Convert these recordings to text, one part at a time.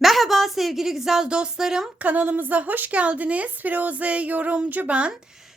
Merhaba sevgili güzel dostlarım. Kanalımıza hoş geldiniz. Firuze Yorumcu ben.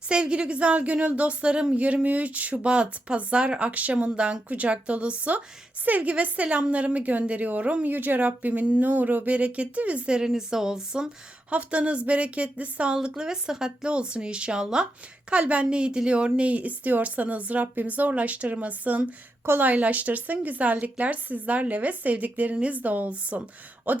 Sevgili güzel gönül dostlarım 23 Şubat pazar akşamından kucak dolusu sevgi ve selamlarımı gönderiyorum. Yüce Rabbimin nuru, bereketi üzerinize olsun. Haftanız bereketli, sağlıklı ve sıhhatli olsun inşallah. Kalben neyi diliyor, neyi istiyorsanız Rabbim zorlaştırmasın, kolaylaştırsın. Güzellikler sizlerle ve sevdiklerinizle olsun. O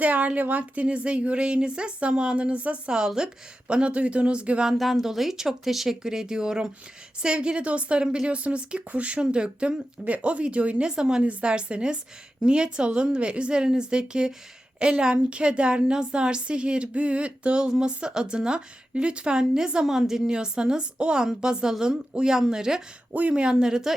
değerli vaktinize, yüreğinize, zamanınıza sağlık. Bana duyduğunuz güvenden dolayı çok teşekkür ediyorum. Sevgili dostlarım biliyorsunuz ki kurşun döktüm ve o videoyu ne zaman izlerseniz niyet alın ve üzerinizdeki elem, keder, nazar, sihir, büyü dağılması adına lütfen ne zaman dinliyorsanız o an baz alın. Uyanları, uymayanları da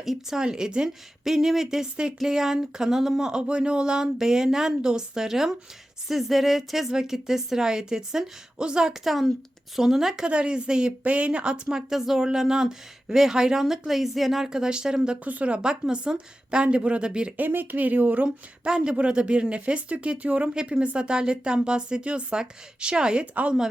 iptal edin. Beni destekleyen, kanalıma abone olan, beğenen dostlarım sizlere tez vakitte sirayet etsin. Uzaktan sonuna kadar izleyip beğeni atmakta zorlanan ve hayranlıkla izleyen arkadaşlarım da kusura bakmasın. Ben de burada bir emek veriyorum. Ben de burada bir nefes tüketiyorum. Hepimiz adaletten bahsediyorsak şayet alma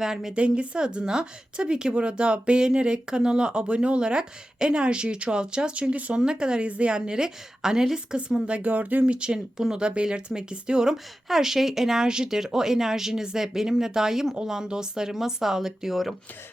verme dengesi adına tabii ki burada beğenerek kanala abone olarak enerjiyi çoğaltacağız. Çünkü sonuna kadar izleyenleri analiz kısmında gördüğüm için bunu da belirtmek istiyorum. Her şey enerjidir. O enerjinize benimle daim olan dostlarıma sağlık diyorum.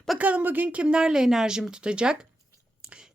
Bakalım bugün kimlerle enerjimi tutacak?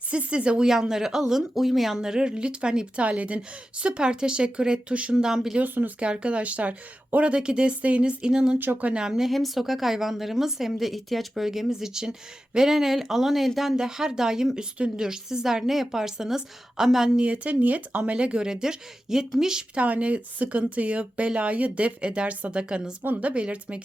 Siz size uyanları alın, uymayanları lütfen iptal edin. Süper teşekkür et tuşundan biliyorsunuz ki arkadaşlar oradaki desteğiniz inanın çok önemli. Hem sokak hayvanlarımız hem de ihtiyaç bölgemiz için veren el alan elden de her daim üstündür. Sizler ne yaparsanız amel niyete niyet amele göredir. 70 tane sıkıntıyı belayı def eder sadakanız. Bunu da belirtmek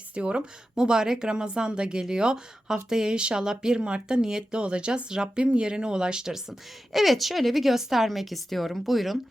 istiyorum. Mübarek Ramazan da geliyor. Haftaya inşallah 1 Mart'ta niyetli olacağız. Rabbim yerine ulaştırsın. Evet şöyle bir göstermek istiyorum. Buyurun.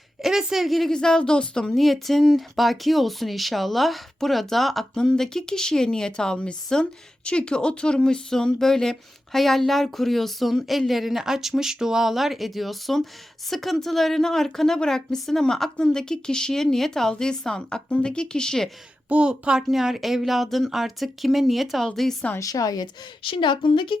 Evet sevgili güzel dostum niyetin baki olsun inşallah. Burada aklındaki kişiye niyet almışsın. Çünkü oturmuşsun böyle hayaller kuruyorsun, ellerini açmış dualar ediyorsun. Sıkıntılarını arkana bırakmışsın ama aklındaki kişiye niyet aldıysan, aklındaki kişi bu partner, evladın artık kime niyet aldıysan şayet. Şimdi aklındaki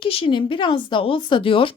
kişinin biraz da olsa diyor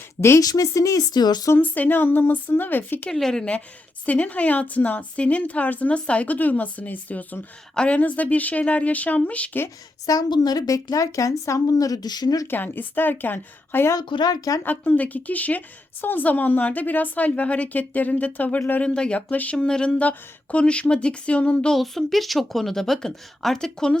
Değişmesini istiyorsun, seni anlamasını ve fikirlerine, senin hayatına, senin tarzına saygı duymasını istiyorsun. Aranızda bir şeyler yaşanmış ki sen bunları beklerken, sen bunları düşünürken, isterken, hayal kurarken aklındaki kişi son zamanlarda biraz hal ve hareketlerinde, tavırlarında, yaklaşımlarında, konuşma diksiyonunda olsun birçok konuda bakın. Artık konu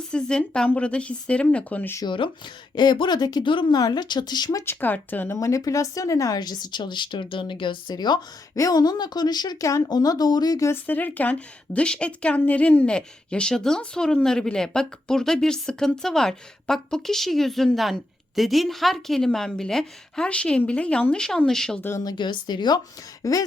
sizin. Ben burada hislerimle konuşuyorum. Ee, buradaki durumlarla çatışma çıkarttığını, manipülasyon enerjisi çalıştırdığını gösteriyor ve onunla konuşurken ona doğruyu gösterirken dış etkenlerinle yaşadığın sorunları bile bak burada bir sıkıntı var. Bak bu kişi yüzünden dediğin her kelimen bile her şeyin bile yanlış anlaşıldığını gösteriyor ve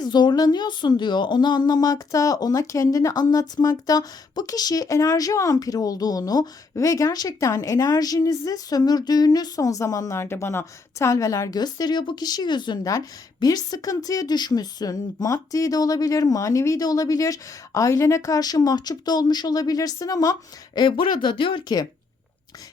zorlanıyorsun diyor. Onu anlamakta ona kendini anlatmakta. Bu kişi enerji vampiri olduğunu ve gerçekten enerjinizi sömürdüğünü son zamanlarda bana telveler gösteriyor bu kişi yüzünden. Bir sıkıntıya düşmüşsün. Maddi de olabilir manevi de olabilir. Ailene karşı mahcup da olmuş olabilirsin ama e, burada diyor ki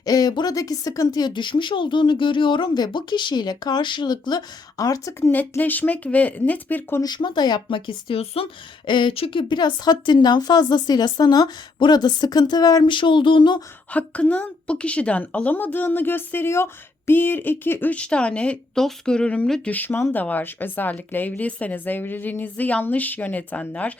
Eee, buradaki sıkıntıya düşmüş olduğunu görüyorum ve bu kişiyle karşılıklı artık netleşmek ve net bir konuşma da yapmak istiyorsun. Eee, çünkü biraz haddinden fazlasıyla sana burada sıkıntı vermiş olduğunu, hakkını bu kişiden alamadığını gösteriyor 1, 2, 3 tane dost görünümlü düşman da var. Özellikle evliyseniz evliliğinizi yanlış yönetenler,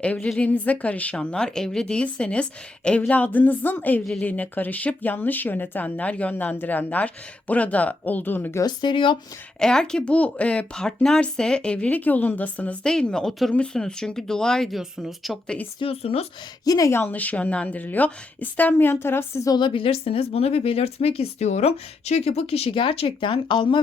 evliliğinize karışanlar, evli değilseniz evladınızın evliliğine karışıp yanlış yönetenler, yönlendirenler burada olduğunu gösteriyor. Eğer ki bu e, partnerse evlilik yolundasınız değil mi? Oturmuşsunuz çünkü dua ediyorsunuz, çok da istiyorsunuz. Yine yanlış yönlendiriliyor. İstenmeyen taraf siz olabilirsiniz. Bunu bir belirtmek istiyorum. Çünkü bu kişi gerçekten alma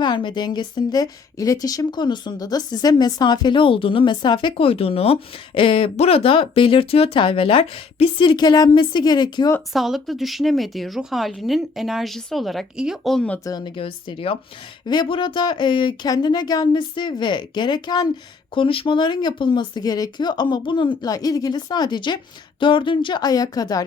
verme dengesinde iletişim konusunda da size mesafeli olduğunu, mesafe koyduğunu e, burada belirtiyor telveler. Bir silkelenmesi gerekiyor. Sağlıklı düşünemediği ruh halinin enerjisi olarak iyi olmadığını gösteriyor. Ve burada e, kendine gelmesi ve gereken konuşmaların yapılması gerekiyor ama bununla ilgili sadece dördüncü aya kadar,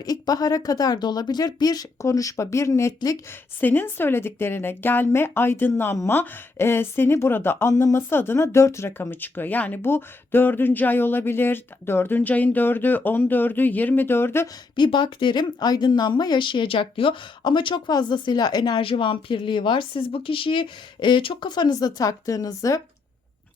ilkbahara kadar da olabilir bir konuşma, bir netlik, senin söylediklerine gelme, aydınlanma, e, seni burada anlaması adına dört rakamı çıkıyor. Yani bu dördüncü ay olabilir, dördüncü ayın dördü, on dördü, yirmi dördü bir bak derim aydınlanma yaşayacak diyor. Ama çok fazlasıyla enerji vampirliği var. Siz bu kişiyi e, çok kafanıza taktığınızı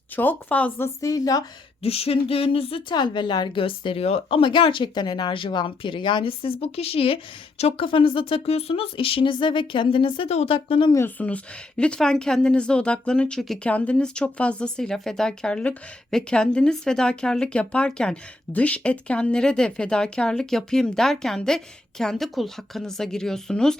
çok fazlasıyla düşündüğünüzü telveler gösteriyor ama gerçekten enerji vampiri. Yani siz bu kişiyi çok kafanıza takıyorsunuz, işinize ve kendinize de odaklanamıyorsunuz. Lütfen kendinize odaklanın çünkü kendiniz çok fazlasıyla fedakarlık ve kendiniz fedakarlık yaparken dış etkenlere de fedakarlık yapayım derken de kendi kul hakkınıza giriyorsunuz.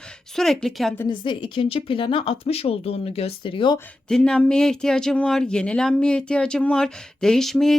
Sürekli kendinizi ikinci plana atmış olduğunu gösteriyor. Dinlenmeye ihtiyacım var, yenilenmeye ihtiyacım var, değişmeye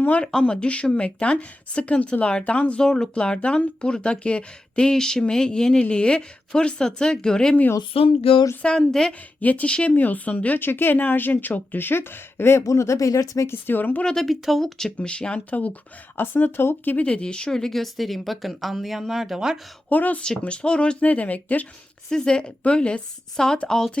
var ama düşünmekten, sıkıntılardan, zorluklardan buradaki değişimi, yeniliği, fırsatı göremiyorsun. Görsen de yetişemiyorsun diyor. Çünkü enerjin çok düşük ve bunu da belirtmek istiyorum. Burada bir tavuk çıkmış. Yani tavuk. Aslında tavuk gibi de değil. Şöyle göstereyim. Bakın anlayanlar da var. Horoz çıkmış. Horoz ne demektir? Size böyle saat 6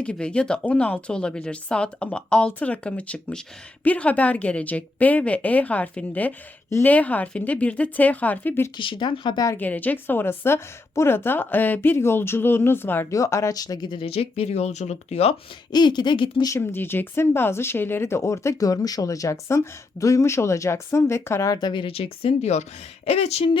gibi ya da 16 olabilir saat ama 6 rakamı çıkmış. Bir haber gelecek. B ve E harfinde, L harfinde bir de T harfi bir kişiden haber gelecek. Sonrası burada e, bir yolculuğunuz var diyor. Araçla gidilecek bir yolculuk diyor. İyi ki de gitmişim diyeceksin. Bazı şeyleri de orada görmüş olacaksın, duymuş olacaksın ve karar da vereceksin diyor. Evet şimdi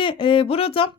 e, burada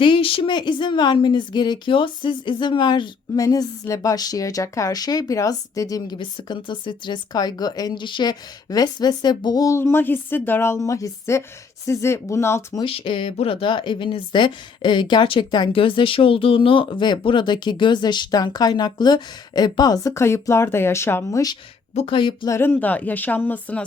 Değişime izin vermeniz gerekiyor. Siz izin vermenizle başlayacak her şey biraz dediğim gibi sıkıntı, stres, kaygı, endişe, vesvese, boğulma hissi, daralma hissi sizi bunaltmış. Ee, burada evinizde e, gerçekten gözyaşı olduğunu ve buradaki gözyaşıdan kaynaklı e, bazı kayıplar da yaşanmış bu kayıpların da yaşanmasına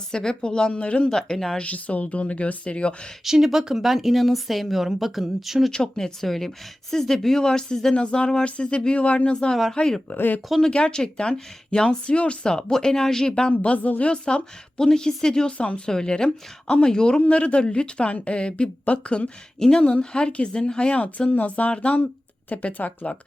sebep olanların da enerjisi olduğunu gösteriyor. Şimdi bakın ben inanın sevmiyorum. Bakın şunu çok net söyleyeyim. Sizde büyü var, sizde nazar var, sizde büyü var, nazar var. Hayır, e, konu gerçekten yansıyorsa, bu enerjiyi ben baz alıyorsam, bunu hissediyorsam söylerim. Ama yorumları da lütfen e, bir bakın. İnanın herkesin hayatın nazardan tepe taklak.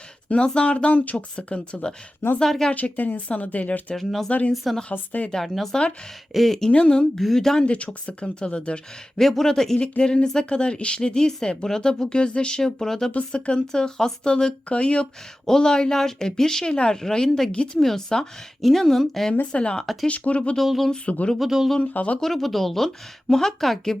Nazardan çok sıkıntılı. Nazar gerçekten insanı delirtir. Nazar insanı hasta eder. Nazar e, inanın büyüden de çok sıkıntılıdır. Ve burada iliklerinize kadar işlediyse burada bu gözyaşı, burada bu sıkıntı, hastalık, kayıp, olaylar e, bir şeyler rayında gitmiyorsa inanın e, mesela ateş grubu da olun, su grubu da olun, hava grubu da olun muhakkak ki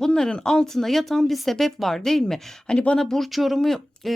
bunların altında yatan bir sebep var değil mi? Hani bana burç yorumu e,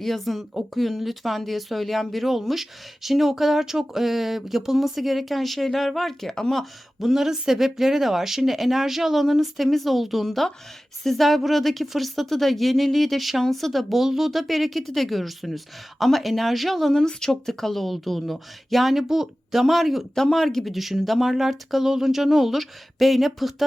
yazın okuyun lütfen diye söyleyen biri olmuş. Şimdi o kadar çok e, yapılması gereken şeyler var ki ama bunların sebepleri de var. Şimdi enerji alanınız temiz olduğunda sizler buradaki fırsatı da yeniliği de şansı da bolluğu da bereketi de görürsünüz. Ama enerji alanınız çok tıkalı olduğunu yani bu damar damar gibi düşünün. Damarlar tıkalı olunca ne olur? Beyne pıhtı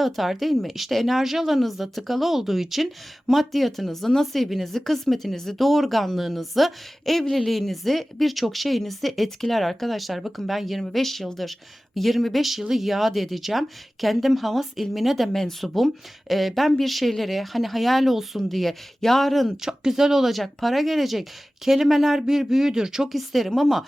atar değil mi? İşte enerji alanınızda tıkalı olduğu için maddiyatınızı, nasibinizi, kısmetinizi, doğurganlığınızı, evliliğinizi, birçok şeyinizi etkiler arkadaşlar. Bakın ben 25 yıldır 25 yılı iade edeceğim. Kendim havas ilmine de mensubum. Ee, ben bir şeyleri hani hayal olsun diye yarın çok güzel olacak, para gelecek. Kelimeler bir büyüdür. Çok isterim ama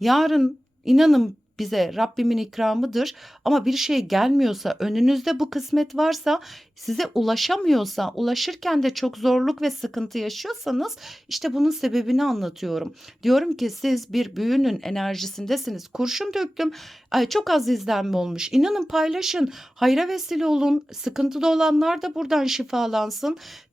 yarın inanın bize Rabbimin ikramıdır. Ama bir şey gelmiyorsa, önünüzde bu kısmet varsa, size ulaşamıyorsa, ulaşırken de çok zorluk ve sıkıntı yaşıyorsanız işte bunun sebebini anlatıyorum. Diyorum ki siz bir büyünün enerjisindesiniz. Kurşun döktüm. Ay çok az izlenme olmuş. İnanın paylaşın. Hayra vesile olun. Sıkıntıda olanlar da buradan şifalansın.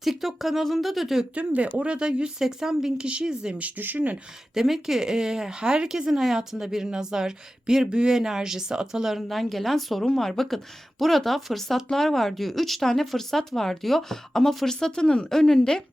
TikTok kanalında da döktüm ve orada 180 bin kişi izlemiş. Düşünün. Demek ki e, herkesin hayatında bir nazar, bir büyü enerjisi atalarından gelen sorun var. Bakın burada fırsatlar var diyor. Üç tane fırsat var diyor. Ama fırsatının önünde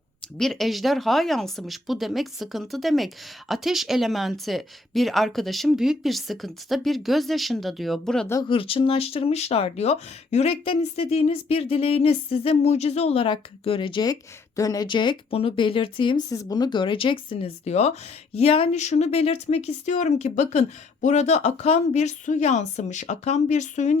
bir ejderha yansımış. Bu demek sıkıntı demek. Ateş elementi bir arkadaşım büyük bir sıkıntıda bir gözyaşında diyor. Burada hırçınlaştırmışlar diyor. Yürekten istediğiniz bir dileğiniz size mucize olarak görecek. Dönecek. Bunu belirteyim. Siz bunu göreceksiniz diyor. Yani şunu belirtmek istiyorum ki bakın burada akan bir su yansımış. Akan bir suyun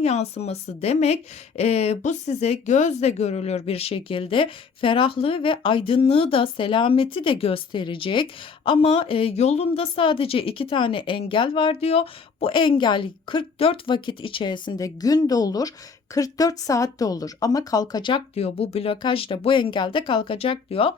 yansıması demek e, bu size gözle görülür bir şekilde ferahlığı ve aydınlığı da selameti de gösterecek. Ama e, yolunda sadece iki tane engel var diyor. Bu engel 44 vakit içerisinde günde olur. 44 saatte olur ama kalkacak diyor. Bu blokaj da bu engel de kalkacak diyor.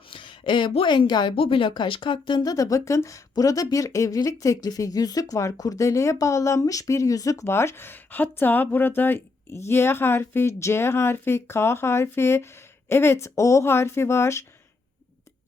E, bu engel bu blokaj kalktığında da bakın burada bir evlilik teklifi yüzük var. Kurdeleye bağlanmış bir yüzük var. Hatta burada Y harfi, C harfi, K harfi, evet O harfi var.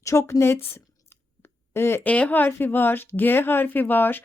Çok net. E, E harfi var, G harfi var.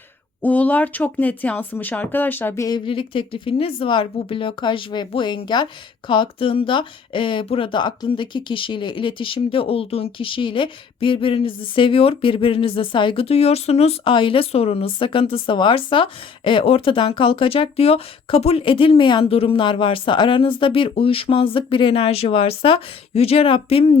U'lar çok net yansımış arkadaşlar. Bir evlilik teklifiniz var. Bu blokaj ve bu engel kalktığında e, burada aklındaki kişiyle iletişimde olduğun kişiyle birbirinizi seviyor, birbirinize saygı duyuyorsunuz. Aile sorunu, sıkıntısı varsa e, ortadan kalkacak diyor. Kabul edilmeyen durumlar varsa, aranızda bir uyuşmazlık, bir enerji varsa yüce Rabbim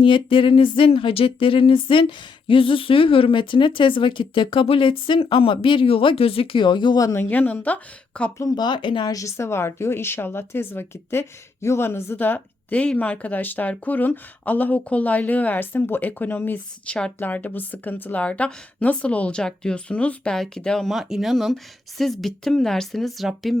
niyetlerinizin, hacetlerinizin yüzü suyu hürmetine tez vakitte kabul etsin ama bir yuva gözüküyor. Yuvanın yanında kaplumbağa enerjisi var diyor. İnşallah tez vakitte yuvanızı da değil arkadaşlar kurun. Allah o kolaylığı versin bu ekonomi şartlarda bu sıkıntılarda nasıl olacak diyorsunuz belki de ama inanın siz bittim dersiniz Rabbim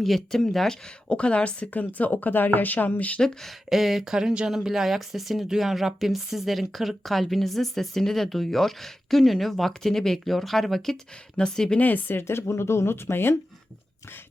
yettim der. O kadar sıkıntı o kadar yaşanmışlık ee, karıncanın bile ayak sesini duyan Rabbim sizlerin kırık kalbinizin sesini de duyuyor. Gününü vaktini bekliyor her vakit nasibine esirdir bunu da unutmayın.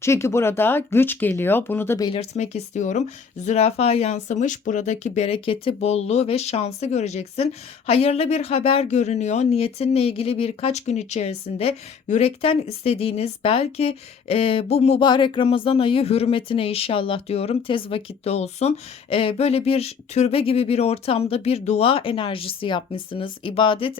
Çünkü burada güç geliyor. Bunu da belirtmek istiyorum. Zürafa yansımış. Buradaki bereketi, bolluğu ve şansı göreceksin. Hayırlı bir haber görünüyor. Niyetinle ilgili birkaç gün içerisinde yürekten istediğiniz belki e, bu mübarek Ramazan ayı hürmetine inşallah diyorum. Tez vakitte olsun. E, böyle bir türbe gibi bir ortamda bir dua enerjisi yapmışsınız. ibadet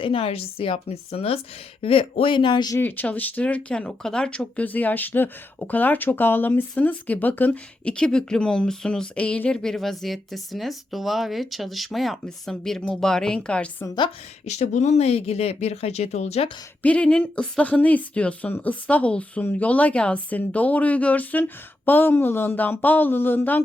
enerjisi yapmışsınız ve o enerjiyi çalıştırırken o kadar çok gözü yaşlı, o kadar çok ağlamışsınız ki bakın iki büklüm olmuşsunuz. Eğilir bir vaziyettesiniz. Dua ve çalışma yapmışsın bir mübareğin karşısında. İşte bununla ilgili bir hacet olacak. Birinin ıslahını istiyorsun. Islah olsun, yola gelsin, doğruyu görsün, bağımlılığından, bağlılığından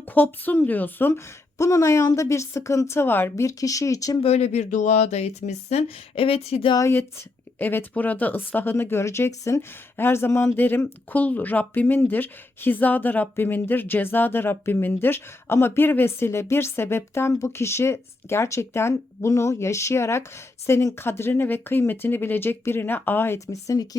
kopsun diyorsun. Bunun ayağında bir sıkıntı var. Bir kişi için böyle bir dua da etmişsin. Evet hidayet Evet burada ıslahını göreceksin. Her zaman derim kul Rabbimindir, hiza da Rabbimindir, ceza da Rabbimindir. Ama bir vesile, bir sebepten bu kişi gerçekten bunu yaşayarak senin kadrini ve kıymetini bilecek birine ah etmişsin. İki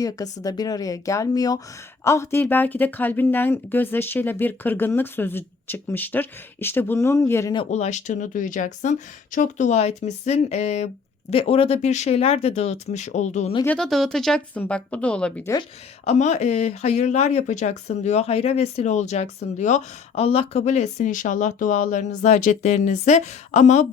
yakası da bir araya gelmiyor. Ah değil belki de kalbinden gözyaşıyla bir kırgınlık sözü çıkmıştır. İşte bunun yerine ulaştığını duyacaksın. Çok dua etmişsin. Ee, ve orada bir şeyler de dağıtmış olduğunu ya da dağıtacaksın bak bu da olabilir. Ama e, hayırlar yapacaksın diyor hayra vesile olacaksın diyor. Allah kabul etsin inşallah dualarınızı hacetlerinizi. Ama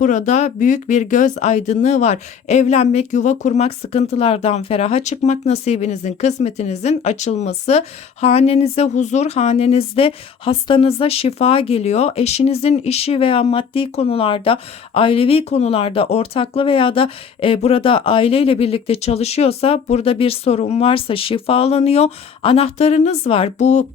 burada büyük bir göz aydınlığı var. Evlenmek yuva kurmak sıkıntılardan feraha çıkmak nasibinizin kısmetinizin açılması. Hanenize huzur hanenizde hastanıza şifa geliyor. Eşinizin işi veya maddi konularda ailevi konularda ortaklı veya da e, burada aileyle birlikte çalışıyorsa burada bir sorun varsa şifalanıyor. Anahtarınız var. Bu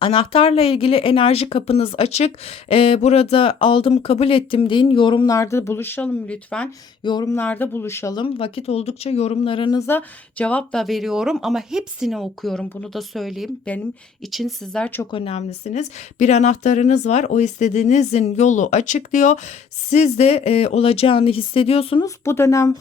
Anahtarla ilgili enerji kapınız açık. Ee, burada aldım kabul ettim deyin. Yorumlarda buluşalım lütfen. Yorumlarda buluşalım. Vakit oldukça yorumlarınıza cevap da veriyorum ama hepsini okuyorum. Bunu da söyleyeyim. Benim için sizler çok önemlisiniz. Bir anahtarınız var. O istediğinizin yolu açık diyor. Siz de e, olacağını hissediyorsunuz. Bu dönem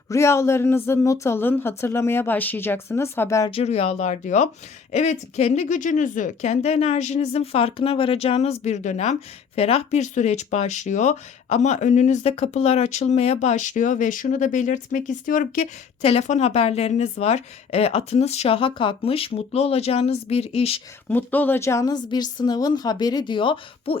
Rüyalarınızı not alın, hatırlamaya başlayacaksınız. Haberci rüyalar diyor. Evet, kendi gücünüzü, kendi enerjinizin farkına varacağınız bir dönem. Ferah bir süreç başlıyor ama önünüzde kapılar açılmaya başlıyor ve şunu da belirtmek istiyorum ki telefon haberleriniz var. E, atınız şaha kalkmış, mutlu olacağınız bir iş, mutlu olacağınız bir sınavın haberi diyor. Bu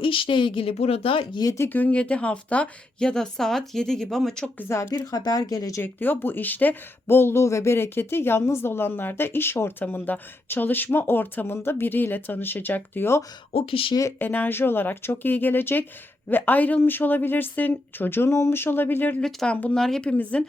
işle ilgili burada 7 gün 7 hafta ya da saat 7 gibi ama çok güzel bir haber gelecek diyor. Bu işte bolluğu ve bereketi yalnız olanlar da iş ortamında, çalışma ortamında biriyle tanışacak diyor. O kişi enerji olarak çok iyi gelecek ve ayrılmış olabilirsin, çocuğun olmuş olabilir. Lütfen bunlar hepimizin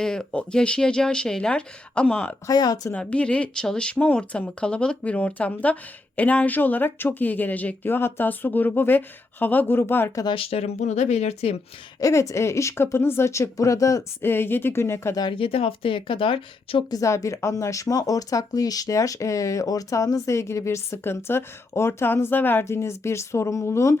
o- yaşayacağı şeyler ama hayatına biri çalışma ortamı, kalabalık bir ortamda enerji olarak çok iyi gelecek diyor. Hatta su grubu ve hava grubu arkadaşlarım bunu da belirteyim. Evet e, iş kapınız açık. Burada e, 7 güne kadar, 7 haftaya kadar çok güzel bir anlaşma, ortaklı işler, e, ortağınızla ilgili bir sıkıntı, ortağınıza verdiğiniz bir sorumluluğun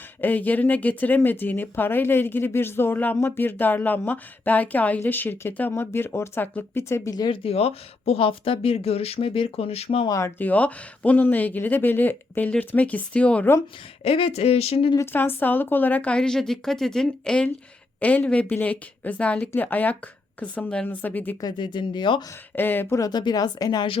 e, yerine getiremediğini, parayla ilgili bir zorlanma, bir darlanma, belki aile şirketi ama bir ortaklık bitebilir diyor. Bu hafta bir görüşme, bir konuşma var diyor. Bununla ilgili de beli- belirtmek istiyorum. Evet, e, şimdi lütfen sağlık olarak ayrıca dikkat edin. El, el ve bilek, özellikle ayak kısımlarınıza bir dikkat edin diyor. E, burada biraz enerji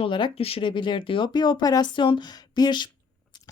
olarak düşürebilir diyor. Bir operasyon, bir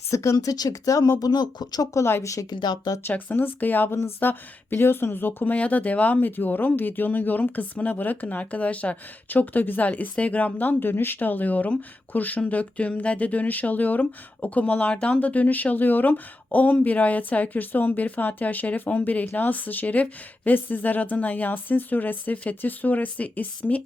sıkıntı çıktı ama bunu çok kolay bir şekilde atlatacaksınız. Gıyabınızda biliyorsunuz okumaya da devam ediyorum. Videonun yorum kısmına bırakın arkadaşlar. Çok da güzel Instagram'dan dönüş de alıyorum. Kurşun döktüğümde de dönüş alıyorum. Okumalardan da dönüş alıyorum. 11 Ayet-el Kürsi, 11 Fatiha Şerif, 11 İhlas-ı Şerif ve sizler adına Yasin Suresi, Fetih Suresi, ismi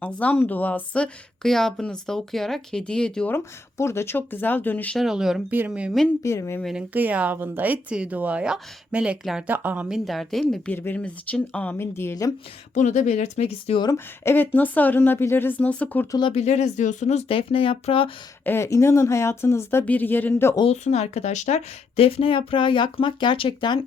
Azam duası gıyabınızda okuyarak hediye ediyorum. Burada çok güzel dönüşler alıyorum. Bir mümin bir müminin gıyabında ettiği duaya melekler de amin der değil mi? Birbirimiz için amin diyelim. Bunu da belirtmek istiyorum. Evet nasıl arınabiliriz, nasıl kurtulabiliriz diyorsunuz. Defne yaprağı e, inanın hayatınızda bir yerinde olsun arkadaşlar. Defne yaprağı yakmak gerçekten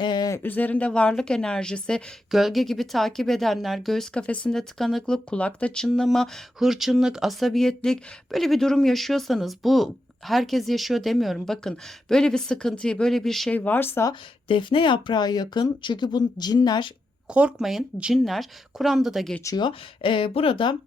e, üzerinde varlık enerjisi, gölge gibi takip edenler, göğüs kafesinde tıkanıklık, kulakta çınlama, hırçınlık, asabiyetlik böyle bir durum yaşıyorsanız bu herkes yaşıyor demiyorum. Bakın böyle bir sıkıntıyı, böyle bir şey varsa defne yaprağı yakın. Çünkü bu cinler korkmayın cinler Kur'an'da da geçiyor. Ee, burada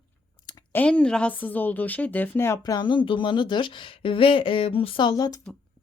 en rahatsız olduğu şey defne yaprağının dumanıdır ve e, musallat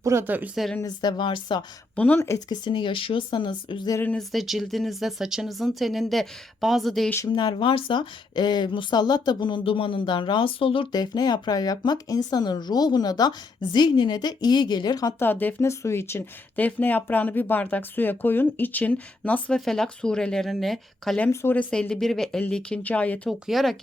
burada üzerinizde varsa bunun etkisini yaşıyorsanız üzerinizde cildinizde saçınızın teninde bazı değişimler varsa e, musallat da bunun dumanından rahatsız olur. Defne yaprağı yakmak insanın ruhuna da zihnine de iyi gelir. Hatta defne suyu için defne yaprağını bir bardak suya koyun için Nas ve Felak surelerini Kalem suresi 51 ve 52. ayeti okuyarak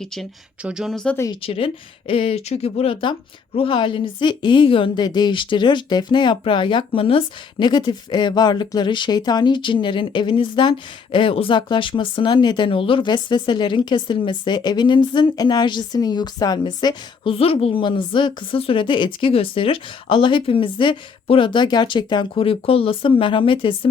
için çocuğunuza da içirin. E, çünkü burada ruh halinizi iyi yönde değiştirir. Defne yaprağı yakmanız negatif e, varlıkları, şeytani cinlerin evinizden e, uzaklaşmasına neden olur. Vesveselerin kesilmesi, evinizin enerjisinin yükselmesi, huzur bulmanızı kısa sürede etki gösterir. Allah hepimizi burada gerçekten koruyup kollasın, merhamet etsin,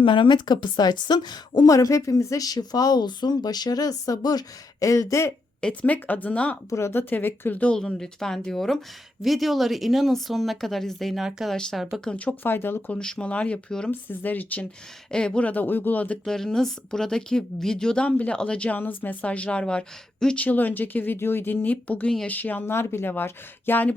merhamet kapısı açsın. Umarım hepimize şifa olsun, başarı, sabır elde etmek adına burada tevekkülde olun lütfen diyorum. Videoları inanın sonuna kadar izleyin arkadaşlar. Bakın çok faydalı konuşmalar yapıyorum sizler için. Ee, burada uyguladıklarınız, buradaki videodan bile alacağınız mesajlar var. 3 yıl önceki videoyu dinleyip bugün yaşayanlar bile var. Yani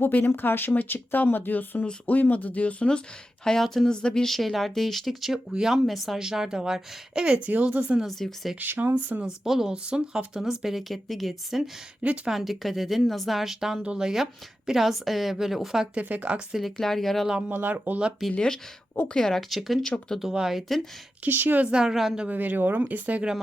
bu benim karşıma çıktı ama diyorsunuz, uymadı diyorsunuz. Hayatınızda bir şeyler değiştikçe uyan mesajlar da var. Evet yıldızınız yüksek, şansınız bol olsun, haftanız bereketli geçsin. Lütfen dikkat edin nazardan dolayı biraz e, böyle ufak tefek aksilikler, yaralanmalar olabilir. Okuyarak çıkın, çok da dua edin. Kişiye özel randevu veriyorum. Instagram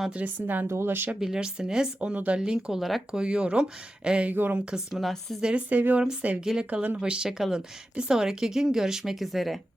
adresinden de ulaşabilirsiniz. Onu da link olarak koyuyorum e, yorum kısmına. Sizleri seviyorum. Sevgiyle kalın, hoşça kalın. Bir sonraki gün görüşmek üzere.